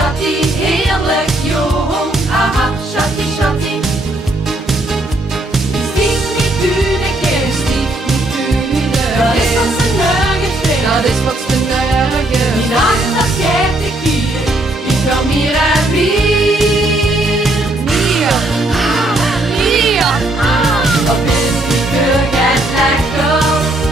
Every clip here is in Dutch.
Shati, heerlijk jong. Aha, Shati, Shati.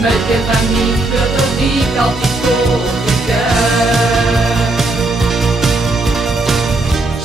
met je familie wird es nicht auf die Kurve gehen.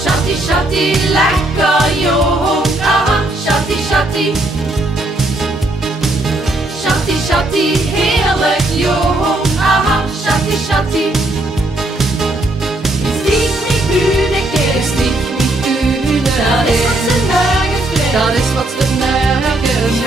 Schatti, schatti, lecker Jung, aha, schatti, schatti. Schatti, schatti, heerlijk Jung, aha, schatti, schatti. niet liegt mich niet geht's dat is Bühne, da dat is wat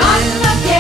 Das ist was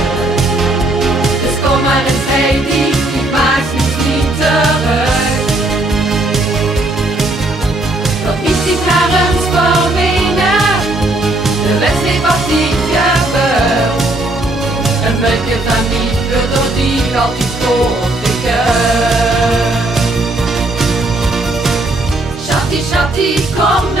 Come kom